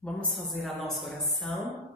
Vamos fazer a nossa oração?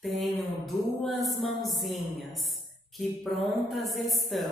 Tenho duas mãozinhas que prontas estão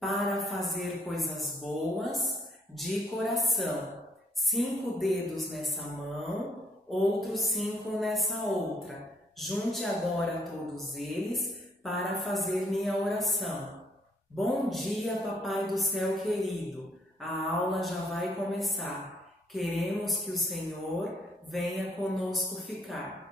para fazer coisas boas de coração. Cinco dedos nessa mão, outros cinco nessa outra. Junte agora todos eles para fazer minha oração. Bom dia, Papai do céu querido. A aula já vai começar. Queremos que o Senhor venha conosco ficar.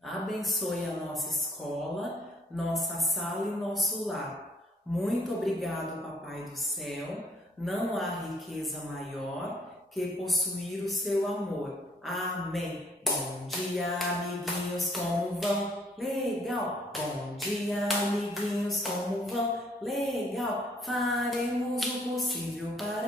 Abençoe a nossa escola, nossa sala e nosso lar. Muito obrigado, Papai do céu. Não há riqueza maior que possuir o seu amor. Amém. Bom dia, amiguinhos, como vão? Legal. Bom dia, amiguinhos, como vão? Legal. Faremos o possível para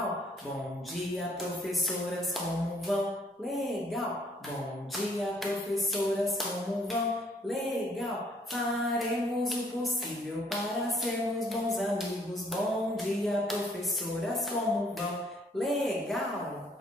Legal. Bom dia, professoras, como vão? Legal. Bom dia, professoras, como vão? Legal. Faremos o possível para sermos bons amigos. Bom dia, professoras, como vão? Legal.